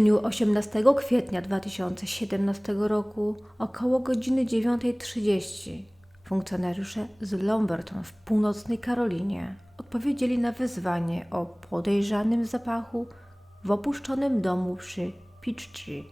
dniu 18 kwietnia 2017 roku około godziny 9.30 funkcjonariusze z Lumberton w północnej Karolinie odpowiedzieli na wezwanie o podejrzanym zapachu w opuszczonym domu przy Peachtree.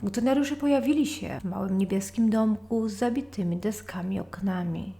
Funkcjonariusze pojawili się w małym niebieskim domku z zabitymi deskami oknami.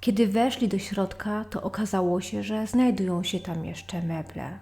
Kiedy weszli do środka, to okazało się, że znajdują się tam jeszcze meble.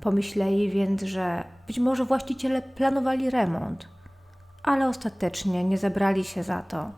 Pomyśleli więc, że być może właściciele planowali remont, ale ostatecznie nie zabrali się za to.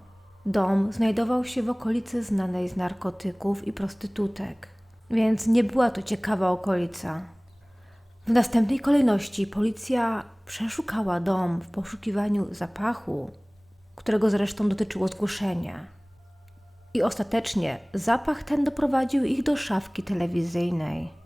Dom znajdował się w okolicy znanej z narkotyków i prostytutek, więc nie była to ciekawa okolica. W następnej kolejności policja przeszukała dom w poszukiwaniu zapachu, którego zresztą dotyczyło zgłoszenia. I ostatecznie zapach ten doprowadził ich do szafki telewizyjnej.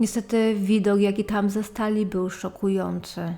Niestety widok, jaki tam zastali, był szokujący.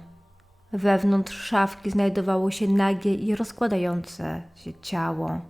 Wewnątrz szafki znajdowało się nagie i rozkładające się ciało,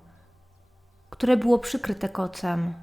które było przykryte kocem.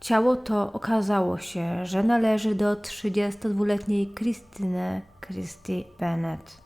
Ciało to okazało się, że należy do 32-letniej Krystyny Christy Bennett.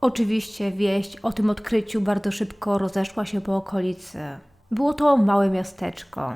Oczywiście wieść o tym odkryciu bardzo szybko rozeszła się po okolicy. Było to małe miasteczko.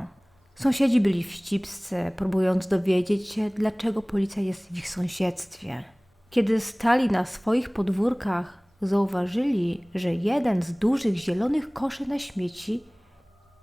Sąsiedzi byli wścibscy, próbując dowiedzieć się, dlaczego policja jest w ich sąsiedztwie. Kiedy stali na swoich podwórkach, zauważyli, że jeden z dużych zielonych koszy na śmieci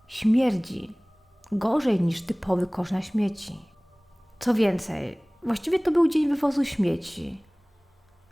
śmierdzi gorzej niż typowy kosz na śmieci. Co więcej, właściwie to był dzień wywozu śmieci,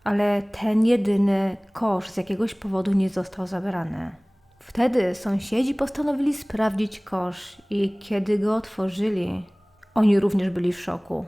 ale ten jedyny kosz z jakiegoś powodu nie został zabrany. Wtedy sąsiedzi postanowili sprawdzić kosz i kiedy go otworzyli, oni również byli w szoku,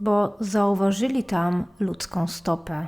bo zauważyli tam ludzką stopę.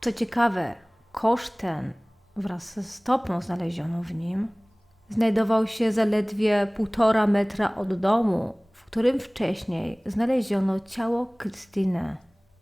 Co ciekawe, kosz ten wraz ze stopą znalezioną w nim znajdował się zaledwie półtora metra od domu, w którym wcześniej znaleziono ciało Krystyny,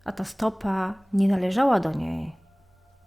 a ta stopa nie należała do niej,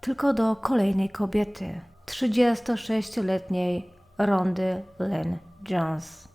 tylko do kolejnej kobiety. 36-letniej Rondy Lynn Jones.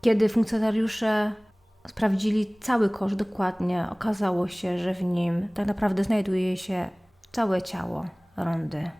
Kiedy funkcjonariusze sprawdzili cały kosz dokładnie, okazało się, że w nim tak naprawdę znajduje się całe ciało Rondy.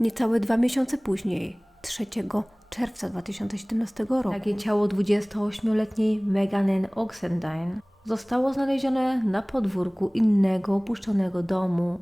Niecałe dwa miesiące później, 3 czerwca 2017 roku, takie ciało 28-letniej Meganen Oxendine zostało znalezione na podwórku innego opuszczonego domu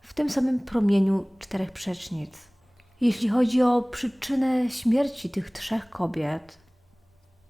w tym samym promieniu czterech przecznic. Jeśli chodzi o przyczynę śmierci tych trzech kobiet,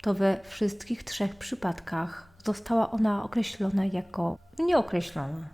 to we wszystkich trzech przypadkach została ona określona jako nieokreślona.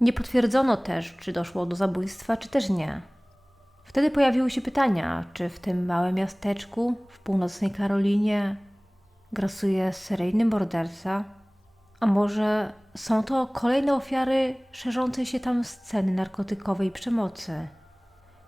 Nie potwierdzono też, czy doszło do zabójstwa, czy też nie. Wtedy pojawiły się pytania, czy w tym małym miasteczku w północnej Karolinie grasuje seryjny morderca, a może są to kolejne ofiary szerzącej się tam sceny narkotykowej przemocy.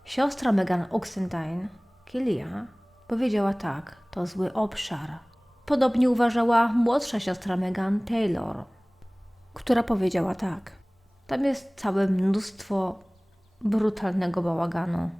Siostra Megan Oxendine, Kilia, powiedziała tak, to zły obszar. Podobnie uważała młodsza siostra Megan Taylor, która powiedziała tak. Tam jest całe mnóstwo brutalnego bałaganu.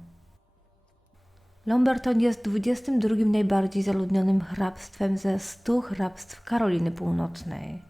Lumberton jest 22 najbardziej zaludnionym hrabstwem ze 100 hrabstw Karoliny Północnej.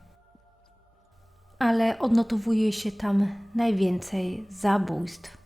Ale odnotowuje się tam najwięcej zabójstw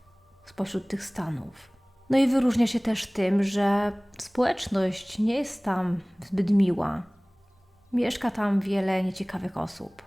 spośród tych stanów. No i wyróżnia się też tym, że społeczność nie jest tam zbyt miła. Mieszka tam wiele nieciekawych osób.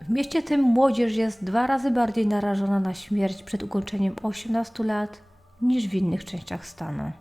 W mieście tym młodzież jest dwa razy bardziej narażona na śmierć przed ukończeniem 18 lat niż w innych częściach stanu.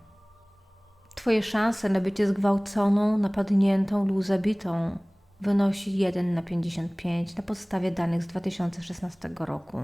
Twoje szanse na bycie zgwałconą, napadniętą lub zabitą wynosi 1 na 55 na podstawie danych z 2016 roku.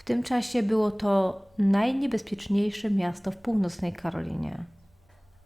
W tym czasie było to najniebezpieczniejsze miasto w północnej Karolinie.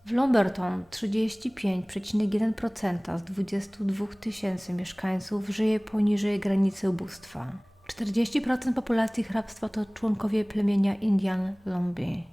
W Lumberton 35,1% z 22 tysięcy mieszkańców żyje poniżej granicy ubóstwa. 40% populacji hrabstwa to członkowie plemienia Indian Lumbee,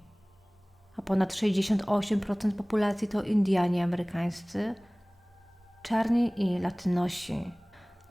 a ponad 68% populacji to Indianie amerykańscy, czarni i latynosi.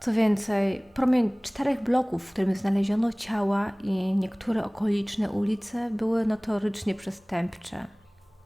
Co więcej, promień czterech bloków, w którym znaleziono ciała i niektóre okoliczne ulice były notorycznie przestępcze.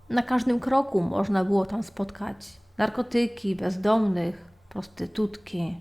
Na każdym kroku można było tam spotkać narkotyki, bezdomnych, prostytutki.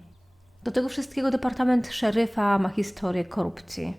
Do tego wszystkiego departament szeryfa ma historię korupcji.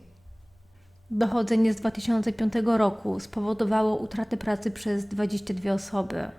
Dochodzenie z 2005 roku spowodowało utratę pracy przez 22 osoby.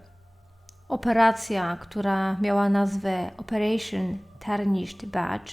Operacja, która miała nazwę Operation Tarnished Badge,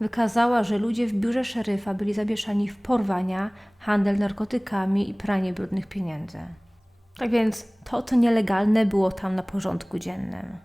wykazała, że ludzie w biurze szeryfa byli zamieszani w porwania, handel narkotykami i pranie brudnych pieniędzy. Tak więc to, co nielegalne, było tam na porządku dziennym.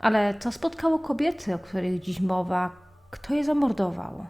Ale co spotkało kobiety, o których dziś mowa? Kto je zamordował?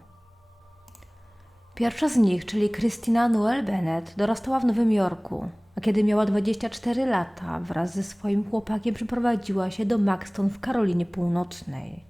Pierwsza z nich, czyli Christina Noel Bennett, dorastała w Nowym Jorku, a kiedy miała 24 lata, wraz ze swoim chłopakiem przeprowadziła się do Maxton w Karolinie Północnej.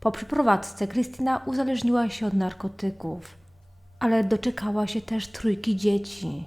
Po przeprowadzce Christina uzależniła się od narkotyków, ale doczekała się też trójki dzieci.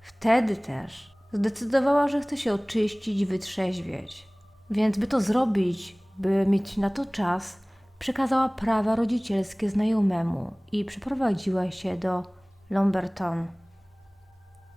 Wtedy też zdecydowała, że chce się oczyścić i wytrzeźwieć. Więc by to zrobić, by mieć na to czas, przekazała prawa rodzicielskie znajomemu i przeprowadziła się do Lumberton.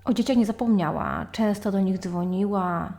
O dzieciach nie zapomniała, często do nich dzwoniła,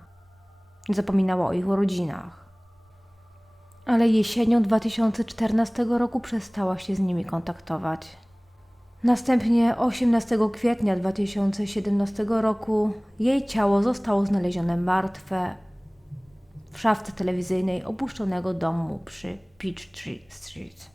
nie zapominała o ich urodzinach. Ale jesienią 2014 roku przestała się z nimi kontaktować. Następnie 18 kwietnia 2017 roku jej ciało zostało znalezione martwe w szafce telewizyjnej opuszczonego domu przy Peachtree Street.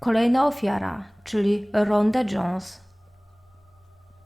Kolejna ofiara, czyli Rhonda Jones,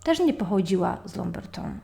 też nie pochodziła z Lumberton.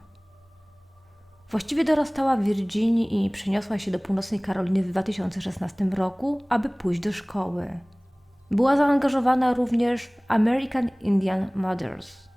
Właściwie dorastała w Virginii i przeniosła się do północnej Karoliny w 2016 roku, aby pójść do szkoły. Była zaangażowana również w American Indian Mothers,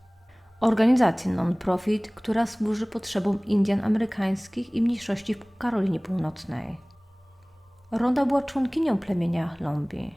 organizację non-profit, która służy potrzebom Indian amerykańskich i mniejszości w Karolinie Północnej. Ronda była członkinią plemienia Lombi.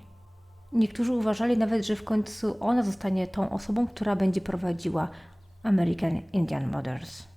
Niektórzy uważali nawet, że w końcu ona zostanie tą osobą, która będzie prowadziła American Indian Mothers.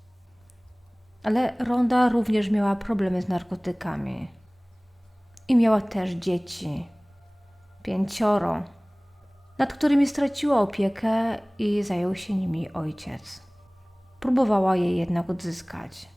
Ale Ronda również miała problemy z narkotykami. I miała też dzieci. Pięcioro, nad którymi straciła opiekę i zajął się nimi ojciec. Próbowała je jednak odzyskać.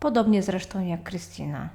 Podobnie zresztą jak Krystyna.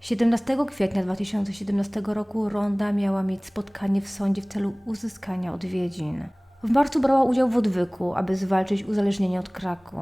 17 kwietnia 2017 roku Ronda miała mieć spotkanie w sądzie w celu uzyskania odwiedzin. W marcu brała udział w odwyku, aby zwalczyć uzależnienie od kraku.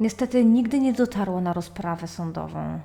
Niestety nigdy nie dotarła na rozprawę sądową.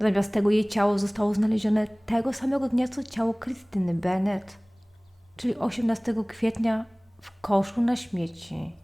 Zamiast tego jej ciało zostało znalezione tego samego dnia co ciało Krystyny Bennett, czyli 18 kwietnia w koszu na śmieci.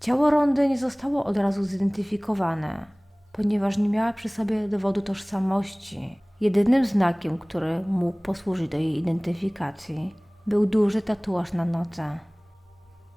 Ciało Rondy nie zostało od razu zidentyfikowane, ponieważ nie miała przy sobie dowodu tożsamości. Jedynym znakiem, który mógł posłużyć do jej identyfikacji, był duży tatuaż na nodze.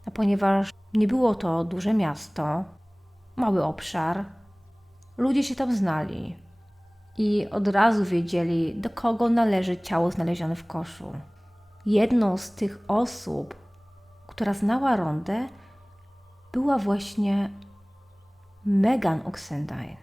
A ponieważ nie było to duże miasto, mały obszar, ludzie się tam znali i od razu wiedzieli, do kogo należy ciało znalezione w koszu. Jedną z tych osób, która znała Rondę, była właśnie Megan Oxendine.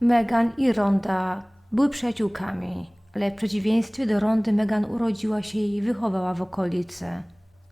Megan i Ronda były przyjaciółkami, ale w przeciwieństwie do Rondy Megan urodziła się i wychowała w okolicy.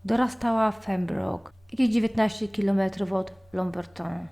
Dorastała w Pembroke, jakieś 19 km od Lumberton.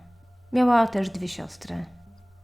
Miała też dwie siostry.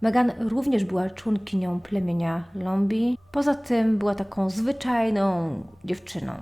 Megan również była członkinią plemienia Lombi. Poza tym była taką zwyczajną dziewczyną.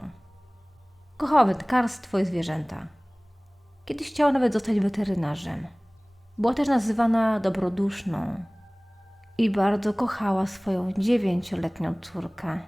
Kochała wędkarstwo i zwierzęta. Kiedyś chciała nawet zostać weterynarzem. Była też nazywana dobroduszną i bardzo kochała swoją dziewięcioletnią córkę.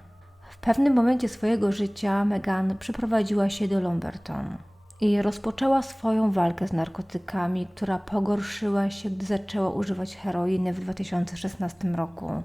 W pewnym momencie swojego życia Megan przeprowadziła się do Lumberton i rozpoczęła swoją walkę z narkotykami, która pogorszyła się, gdy zaczęła używać heroiny w 2016 roku.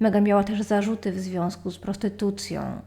Megan miała też zarzuty w związku z prostytucją,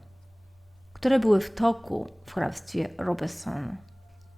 które były w toku w hrabstwie Robeson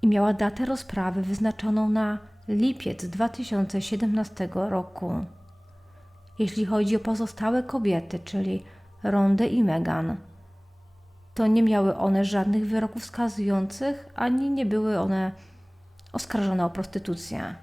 i miała datę rozprawy wyznaczoną na lipiec 2017 roku. Jeśli chodzi o pozostałe kobiety, czyli Rondę i Megan, to nie miały one żadnych wyroków skazujących, ani nie były one oskarżone o prostytucję.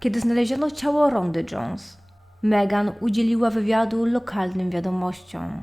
Kiedy znaleziono ciało Rondy Jones, Megan udzieliła wywiadu lokalnym wiadomościom.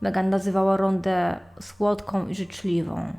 Megan nazywała Rondę słodką i życzliwą.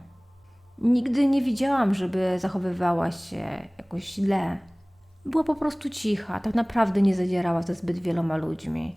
Nigdy nie widziałam, żeby zachowywała się jakoś źle. Była po prostu cicha, tak naprawdę nie zadzierała ze zbyt wieloma ludźmi.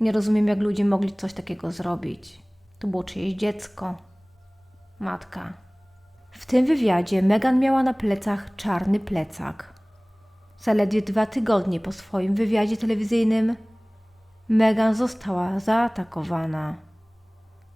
Nie rozumiem, jak ludzie mogli coś takiego zrobić. To było czyjeś dziecko. Matka. W tym wywiadzie Megan miała na plecach czarny plecak. Zaledwie dwa tygodnie po swoim wywiadzie telewizyjnym Megan została zaatakowana.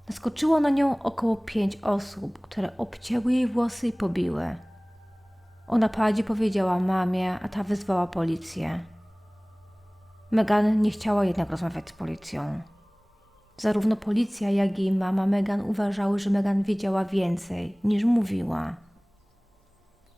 Naskoczyło na nią około pięć osób, które obcięły jej włosy i pobiły. O napadzie powiedziała mamie, a ta wezwała policję. Megan nie chciała jednak rozmawiać z policją. Zarówno policja, jak i mama Megan uważały, że Megan wiedziała więcej niż mówiła.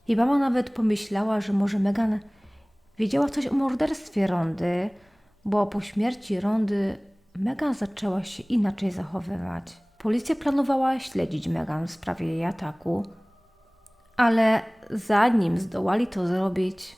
Jej mama nawet pomyślała, że może Megan wiedziała coś o morderstwie Rondy, bo po śmierci Rondy Megan zaczęła się inaczej zachowywać. Policja planowała śledzić Megan w sprawie jej ataku, ale zanim zdołali to zrobić,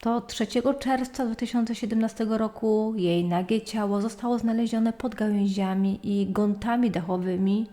to 3 czerwca 2017 roku jej nagie ciało zostało znalezione pod gałęziami i gątami dachowymi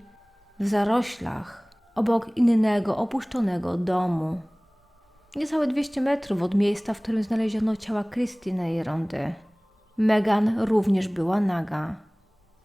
w zaroślach obok innego opuszczonego domu. Niecałe 200 metrów od miejsca, w którym znaleziono ciała Krystyny i Rondy. Megan również była naga.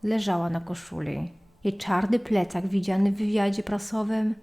Leżała na koszuli. Jej czarny plecak widziany w wywiadzie prasowym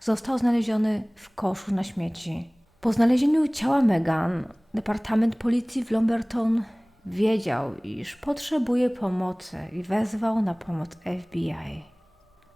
został znaleziony w koszu na śmieci. Po znalezieniu ciała Megan, Departament Policji w Lumberton wiedział, iż potrzebuje pomocy i wezwał na pomoc FBI.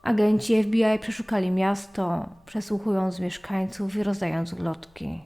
Agenci FBI przeszukali miasto, przesłuchując mieszkańców i rozdając ulotki.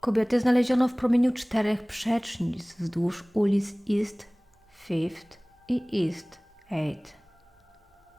Kobiety znaleziono w promieniu czterech przecznic wzdłuż ulic East Fifth i East Eight.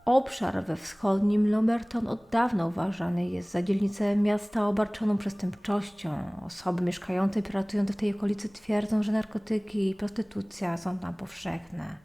Obszar we wschodnim Lumberton od dawna uważany jest za dzielnicę miasta obarczoną przestępczością. Osoby mieszkające i pracujące w tej okolicy twierdzą, że narkotyki i prostytucja są tam powszechne.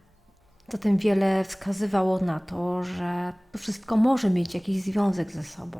Zatem wiele wskazywało na to, że to wszystko może mieć jakiś związek ze sobą.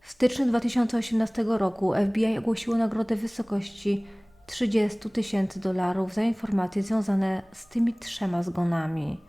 W styczniu 2018 roku FBI ogłosiło nagrodę w wysokości 30 tysięcy dolarów za informacje związane z tymi trzema zgonami.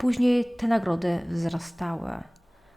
Później te nagrody wzrastały.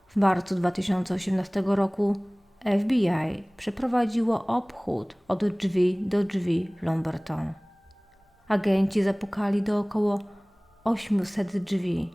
W marcu 2018 roku FBI przeprowadziło obchód od drzwi do drzwi Lumberton. Agenci zapukali do około 800 drzwi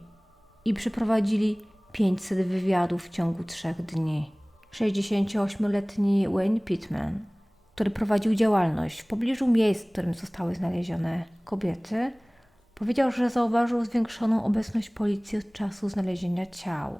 i przeprowadzili 500 wywiadów w ciągu trzech dni. 68-letni Wayne Pittman, który prowadził działalność w pobliżu miejsc, w którym zostały znalezione kobiety, powiedział, że zauważył zwiększoną obecność policji od czasu znalezienia ciał.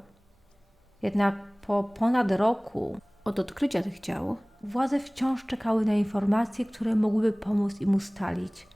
Jednak po ponad roku od odkrycia tych ciał, władze wciąż czekały na informacje, które mogłyby pomóc im ustalić,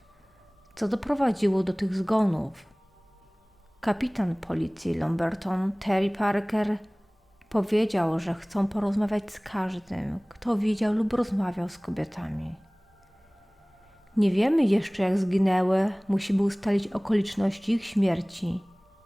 co doprowadziło do tych zgonów. Kapitan policji Lumberton, Terry Parker, powiedział, że chcą porozmawiać z każdym, kto widział lub rozmawiał z kobietami. Nie wiemy jeszcze, jak zginęły, musimy ustalić okoliczności ich śmierci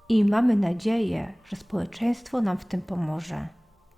i mamy nadzieję, że społeczeństwo nam w tym pomoże,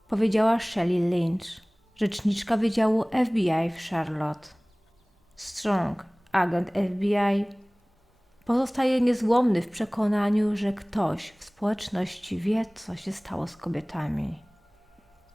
powiedziała Shelley Lynch, rzeczniczka Wydziału FBI w Charlotte. Strong, agent FBI, pozostaje niezłomny w przekonaniu, że ktoś w społeczności wie, co się stało z kobietami.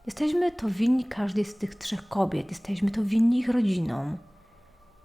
Jesteśmy to winni każdej z tych trzech kobiet, jesteśmy to winni ich rodzinom.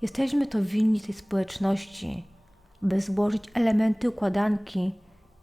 Jesteśmy to winni tej społeczności, by złożyć elementy układanki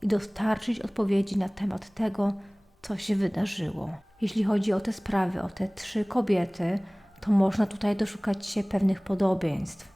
i dostarczyć odpowiedzi na temat tego, co się wydarzyło. Jeśli chodzi o te sprawy, o te trzy kobiety, to można tutaj doszukać się pewnych podobieństw.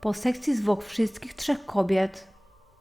Po sekcji zwłok wszystkich trzech kobiet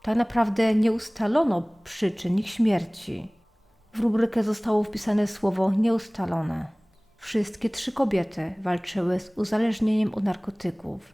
tak naprawdę nie ustalono przyczyn ich śmierci. W rubrykę zostało wpisane słowo nieustalone. Wszystkie trzy kobiety walczyły z uzależnieniem od narkotyków,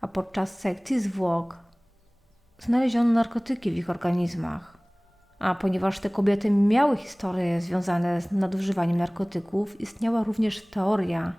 a podczas sekcji zwłok znaleziono narkotyki w ich organizmach. A ponieważ te kobiety miały historie związane z nadużywaniem narkotyków, istniała również teoria,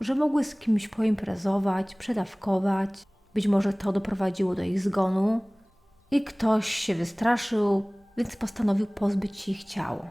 że mogły z kimś poimprezować, przedawkować. Być może to doprowadziło do ich zgonu i ktoś się wystraszył, więc postanowił pozbyć ich ciał.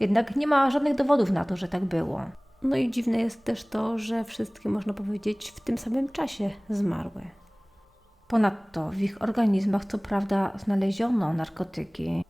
Jednak nie ma żadnych dowodów na to, że tak było. No i dziwne jest też to, że wszystkie, można powiedzieć, w tym samym czasie zmarły. Ponadto w ich organizmach co prawda znaleziono narkotyki,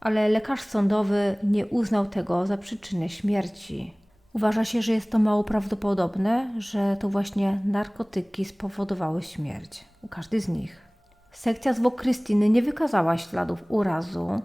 ale lekarz sądowy nie uznał tego za przyczynę śmierci. Uważa się, że jest to mało prawdopodobne, że to właśnie narkotyki spowodowały śmierć u każdej z nich. Sekcja zwłok Krystyny nie wykazała śladów urazu,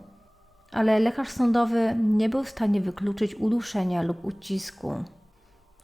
ale lekarz sądowy nie był w stanie wykluczyć uduszenia lub ucisku.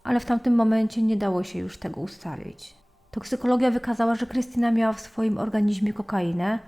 Ale w tamtym momencie nie dało się już tego ustalić. Toksykologia wykazała, że Krystyna miała w swoim organizmie kokainę,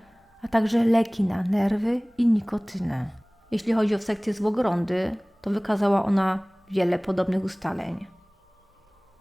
a także leki na nerwy i nikotynę. Jeśli chodzi o sekcję zwłok Rondy, to wykazała ona wiele podobnych ustaleń.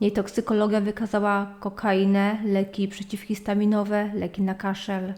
Jej toksykologia wykazała kokainę, leki przeciwhistaminowe, leki na kaszel,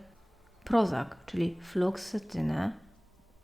prozak, czyli fluoksetynę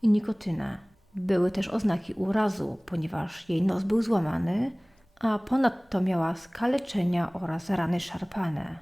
i nikotynę. Były też oznaki urazu, ponieważ jej nos był złamany, a ponadto miała skaleczenia oraz rany szarpane.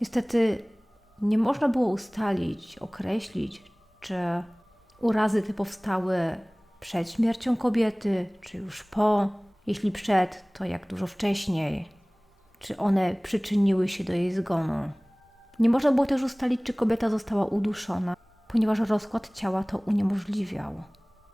Niestety nie można było ustalić, określić, czy urazy te powstały przed śmiercią kobiety, czy już po. Jeśli przed, to jak dużo wcześniej. Czy one przyczyniły się do jej zgonu. Nie można było też ustalić, czy kobieta została uduszona, ponieważ rozkład ciała to uniemożliwiał.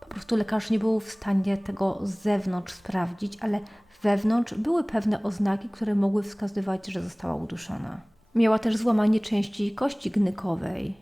Po prostu lekarz nie był w stanie tego z zewnątrz sprawdzić, ale wewnątrz były pewne oznaki, które mogły wskazywać, że została uduszona. Miała też złamanie części kości gnykowej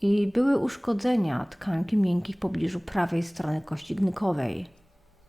i były uszkodzenia tkanki miękkiej w pobliżu prawej strony kości gnykowej.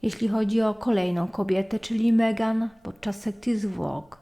Jeśli chodzi o kolejną kobietę, czyli Megan, podczas sekcji zwłok,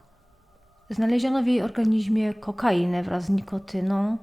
znaleziono w jej organizmie kokainę wraz z nikotyną,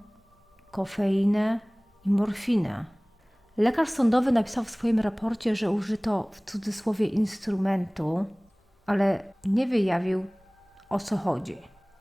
kofeinę i morfinę. Lekarz sądowy napisał w swoim raporcie, że użyto w cudzysłowie instrumentu, ale nie wyjawił o co chodzi.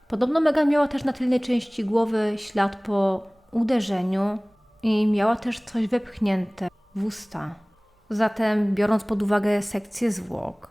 Podobno Megan miała też na tylnej części głowy ślad po uderzeniu i miała też coś wepchnięte w usta. Zatem, biorąc pod uwagę sekcję zwłok,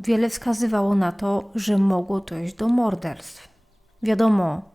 wiele wskazywało na to, że mogło dojść do morderstw. Wiadomo,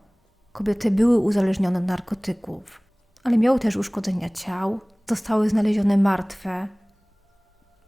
kobiety były uzależnione od narkotyków, ale miały też uszkodzenia ciał, zostały znalezione martwe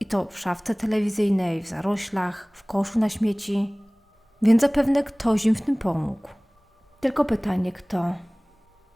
i to w szafce telewizyjnej, w zaroślach, w koszu na śmieci, więc zapewne ktoś im w tym pomógł. Tylko pytanie, kto?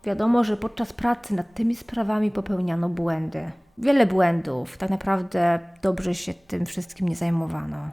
Wiadomo, że podczas pracy nad tymi sprawami popełniano błędy. Wiele błędów, tak naprawdę dobrze się tym wszystkim nie zajmowano.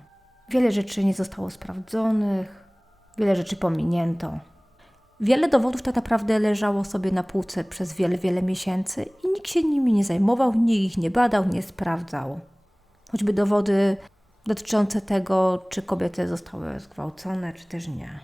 Wiele rzeczy nie zostało sprawdzonych, wiele rzeczy pominięto. Wiele dowodów tak naprawdę leżało sobie na półce przez wiele, wiele miesięcy i nikt się nimi nie zajmował, nikt ich nie badał, nie sprawdzał. Choćby dowody dotyczące tego, czy kobiety zostały zgwałcone, czy też nie.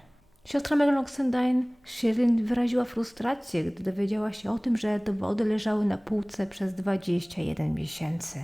Siostra Megan Oxendine, Shirin, wyraziła frustrację, gdy dowiedziała się o tym, że dowody leżały na półce przez 21 miesięcy.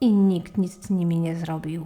I nikt nic z nimi nie zrobił.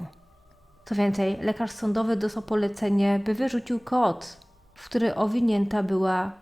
Co więcej, lekarz sądowy dostał polecenie, by wyrzucił kod, w który owinięta była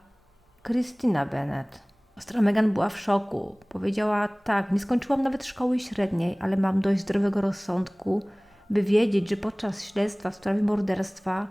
Christina Bennett. Ostra Megan była w szoku. Powiedziała tak, nie skończyłam nawet szkoły średniej, ale mam dość zdrowego rozsądku, by wiedzieć, że podczas śledztwa w sprawie morderstwa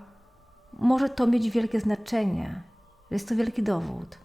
może to mieć wielkie znaczenie. Jest to wielki dowód.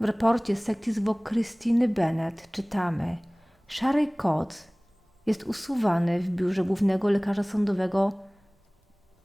W raporcie z sekcji zwłok Krystyny Bennett czytamy: Szary kot jest usuwany w biurze głównego lekarza sądowego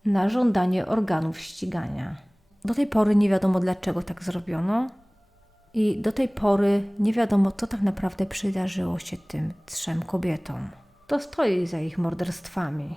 na żądanie organów ścigania. Do tej pory nie wiadomo, dlaczego tak zrobiono, i do tej pory nie wiadomo, co tak naprawdę przydarzyło się tym trzem kobietom. To stoi za ich morderstwami.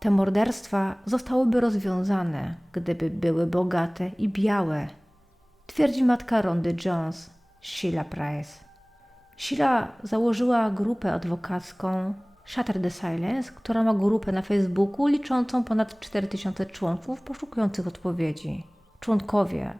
Te morderstwa zostałyby rozwiązane, gdyby były bogate i białe, twierdzi matka Rondy Jones, Sheila Price. Sheila założyła grupę adwokacką Shatter the Silence, która ma grupę na Facebooku liczącą ponad 4000 członków poszukujących odpowiedzi. Członkowie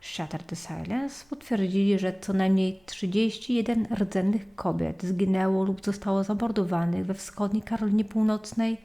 Shatter the Silence potwierdzili, że co najmniej 31 rdzennych kobiet zginęło lub zostało zamordowanych we wschodniej Karolinie Północnej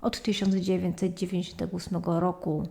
od 1998 roku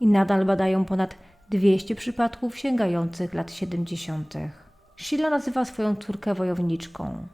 i nadal badają ponad 200 przypadków sięgających lat 70. Sheila nazywa swoją córkę wojowniczką.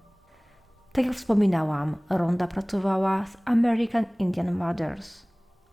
Tak jak wspominałam, Ronda pracowała z American Indian Mothers,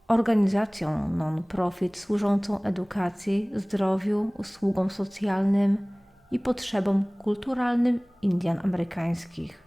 organizacją non-profit służącą edukacji, zdrowiu, usługom socjalnym i potrzebom kulturalnym Indian amerykańskich.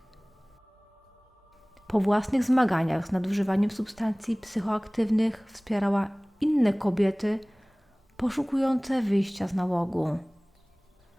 Po własnych zmaganiach z nadużywaniem substancji psychoaktywnych wspierała inne kobiety poszukujące wyjścia z nałogu.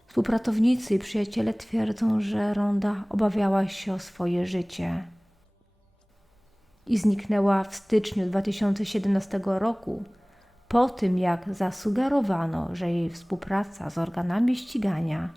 Współpracownicy i przyjaciele twierdzą, że Ronda obawiała się o swoje życie. I zniknęła w styczniu 2017 roku, po tym jak zasugerowano, że jej współpraca z organami ścigania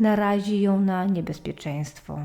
narazi ją na niebezpieczeństwo.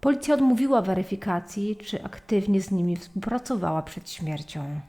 Policja odmówiła weryfikacji, czy aktywnie z nimi współpracowała przed śmiercią.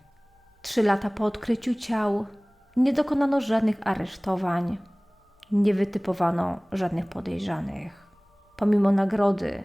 Trzy lata po odkryciu ciał nie dokonano żadnych aresztowań, nie wytypowano żadnych podejrzanych. Pomimo nagrody,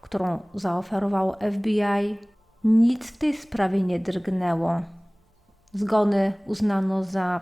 którą zaoferowało FBI, nic w tej sprawie nie drgnęło. Zgony uznano za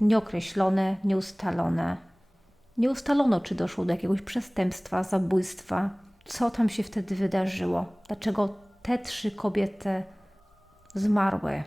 nieokreślone, nieustalone. Nie ustalono, czy doszło do jakiegoś przestępstwa, zabójstwa, co tam się wtedy wydarzyło, dlaczego te trzy kobiety zmarły.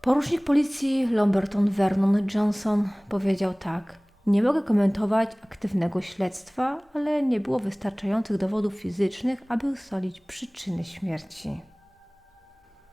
Porucznik policji Lomberton Vernon Johnson powiedział tak: Nie mogę komentować aktywnego śledztwa, ale nie było wystarczających dowodów fizycznych, aby ustalić przyczyny śmierci.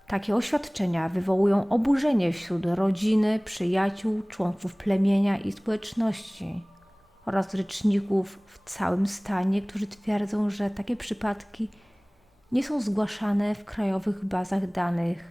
Takie oświadczenia wywołują oburzenie wśród rodziny, przyjaciół, członków plemienia i społeczności oraz rzeczników w całym stanie, którzy twierdzą, że takie przypadki nie są zgłaszane w krajowych bazach danych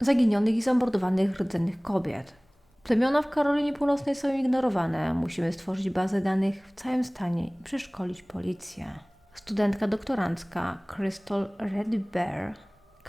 zaginionych i zamordowanych rdzennych kobiet. Plemiona w Karolinie Północnej są ignorowane. Musimy stworzyć bazę danych w całym stanie i przeszkolić policję. Studentka doktorancka Crystal Red Bear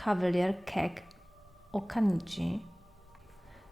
Cavalier Keck Okanichi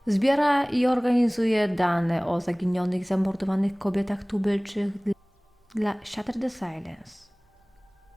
zbiera i organizuje dane o zaginionych, zamordowanych kobietach tubylczych dla Shatter the Silence.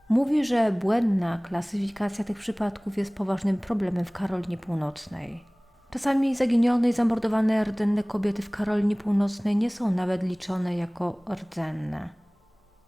Mówi, że błędna klasyfikacja tych przypadków jest poważnym problemem w Karolinie Północnej. Czasami zaginione i zamordowane rdzenne kobiety w Karolinie Północnej nie są nawet liczone jako rdzenne.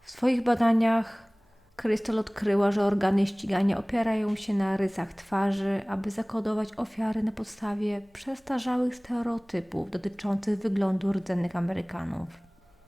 W swoich badaniach Krystal odkryła, że organy ścigania opierają się na rysach twarzy, aby zakodować ofiary na podstawie przestarzałych stereotypów dotyczących wyglądu rdzennych Amerykanów.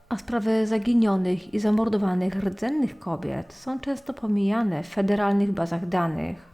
A sprawy zaginionych i zamordowanych rdzennych kobiet są często pomijane w federalnych bazach danych,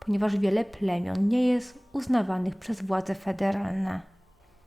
ponieważ wiele plemion nie jest uznawanych przez władze federalne.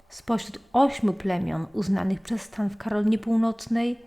Spośród ośmiu plemion uznanych przez stan w Karolinie Północnej,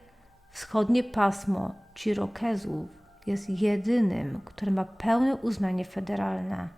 wschodnie pasmo Chirokezów jest jedynym, które ma pełne uznanie federalne.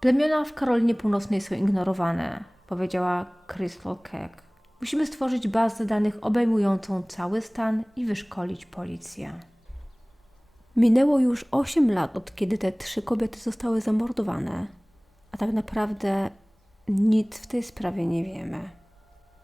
Plemiona w Karolinie Północnej są ignorowane, powiedziała Crystal Keck. Musimy stworzyć bazę danych obejmującą cały stan i wyszkolić policję. Minęło już 8 lat od kiedy te trzy kobiety zostały zamordowane, a tak naprawdę nic w tej sprawie nie wiemy.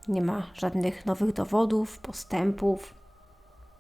Nie ma żadnych nowych dowodów, postępów.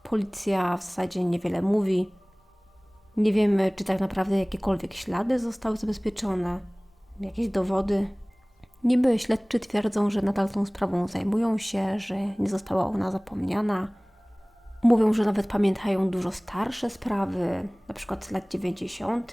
Policja w zasadzie niewiele mówi. Nie wiemy, czy tak naprawdę jakiekolwiek ślady zostały zabezpieczone, jakieś dowody. Niby śledczy twierdzą, że nadal tą sprawą zajmują się, że nie została ona zapomniana. Mówią, że nawet pamiętają dużo starsze sprawy, na przykład z lat 90.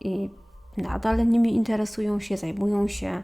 i nadal nimi interesują się, zajmują się,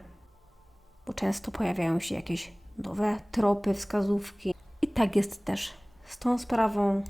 bo często pojawiają się jakieś nowe tropy, wskazówki. I tak jest też z tą sprawą.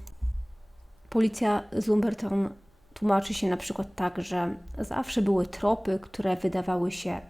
Policja z Lumberton tłumaczy się na przykład tak, że zawsze były tropy, które wydawały się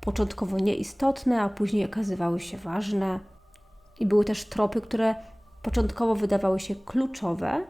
początkowo nieistotne, a później okazywały się ważne. I były też tropy, które początkowo wydawały się kluczowe,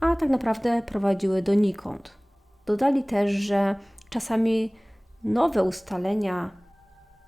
a tak naprawdę prowadziły donikąd. Dodali też, że czasami nowe ustalenia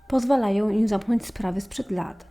pozwalają im zamknąć sprawy sprzed lat.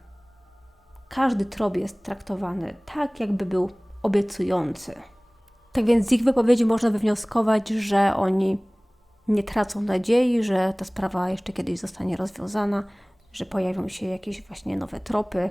Każdy trop jest traktowany tak, jakby był obiecujący. Tak więc z ich wypowiedzi można wywnioskować, że oni nie tracą nadziei, że ta sprawa jeszcze kiedyś zostanie rozwiązana, że pojawią się jakieś właśnie nowe tropy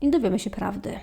i dowiemy się prawdy.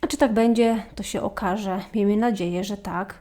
A czy tak będzie, to się okaże. Miejmy nadzieję, że tak,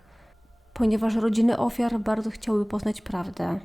ponieważ rodziny ofiar bardzo chciały poznać prawdę.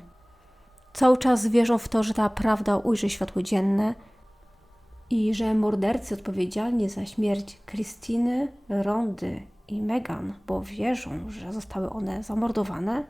Cały czas wierzą w to, że ta prawda ujrzy światło dzienne i że mordercy odpowiedzialni za śmierć Krystyny, Rondy i Megan, bo wierzą, że zostały one zamordowane,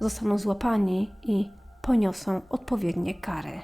zostaną złapani i poniosą odpowiednie kary.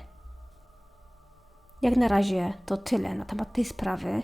Jak na razie to tyle na temat tej sprawy.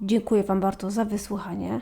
Dziękuję Wam bardzo za wysłuchanie.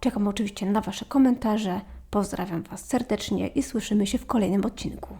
Czekam oczywiście na Wasze komentarze. Pozdrawiam Was serdecznie i słyszymy się w kolejnym odcinku.